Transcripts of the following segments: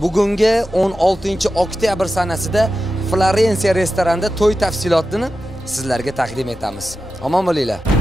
bugungi 16-oktyabr sanasida Florensiya restoranda to'y tafsilotini sizlarga taqdim etamiz. Omon bo'linglar.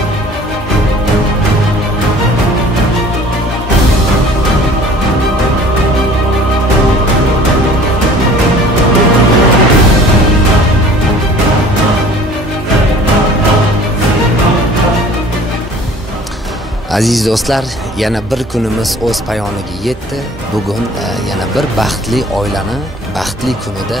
Aziz do'stlar, yana bir kunimiz o'z payoniga yetdi. Bugun e, yana bir baxtli oilani baxtli kunida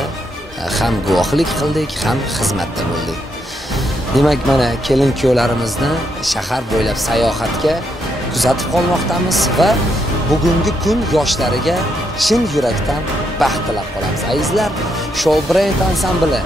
e, ham guvohlik qildik, ham xizmatda bo'ldik. Demak, mana kelin kuyovlarimizni shahar bo'ylab sayohatga kuzatib qolmoqdamiz va bugungi kun yoshlariga chin yurakdan baxt tilab qolamiz. Azizlar, shou brend ansambli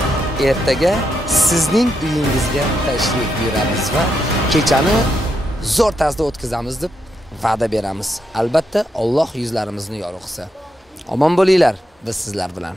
ertaga sizning uyingizga tashrif buyuramiz va kechani zo'r tarzda o'tkazamiz deb va'da beramiz. Albatta, Alloh yuzlarimizni yorug'sa. Omon bo'linglar, biz sizlar bilan.